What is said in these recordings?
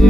Ja,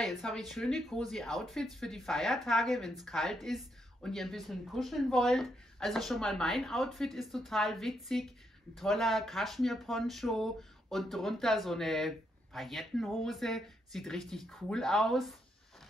jetzt habe ich schöne cozy Outfits für die Feiertage, wenn es kalt ist und ihr ein bisschen kuscheln wollt. Also schon mal mein Outfit ist total witzig. Ein toller Kaschmir-Poncho und drunter so eine Paillettenhose. Sieht richtig cool aus.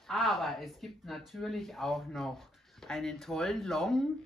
Aber es gibt natürlich auch noch einen tollen Long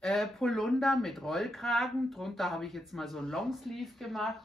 äh, Polunder mit Rollkragen. Drunter habe ich jetzt mal so ein Longsleeve gemacht.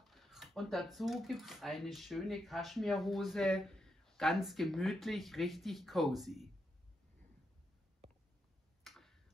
Und dazu gibt es eine schöne Kaschmirhose Ganz gemütlich, richtig cozy.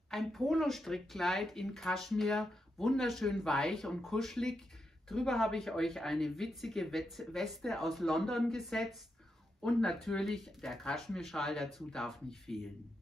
Ein Polo-Strickkleid in Kaschmir, wunderschön weich und kuschelig. Drüber habe ich euch eine witzige Weste aus London gesetzt und natürlich der Kaschmirschal dazu darf nicht fehlen.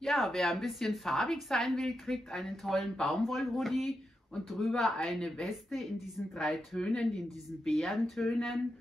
Ja, wer ein bisschen farbig sein will, kriegt einen tollen Baumwollhoodie und drüber eine Weste in diesen drei Tönen, in diesen Bärentönen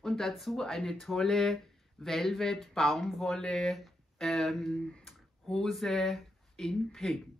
und dazu eine tolle Velvet Baumwolle ähm, Hose in Pink.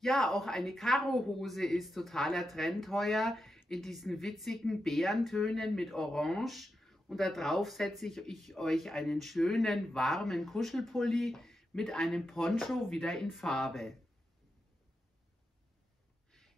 Ja, auch eine Karo-Hose ist totaler Trend heuer in diesen witzigen Bärentönen mit Orange. Und da drauf setze ich euch einen schönen warmen Kuschelpulli mit einem Poncho wieder in Farbe.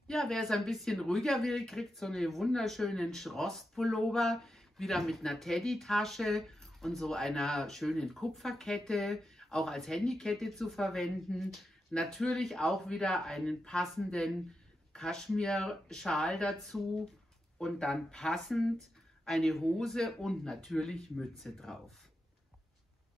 Ja, wer es ein bisschen ruhiger will, kriegt so einen wunderschönen Schrostpullover, wieder mit einer Teddy-Tasche und so einer schönen Kupferkette, auch als Handykette zu verwenden. Natürlich auch wieder einen passenden Kaschmir-Schal dazu und dann passend eine Hose und natürlich Mütze drauf.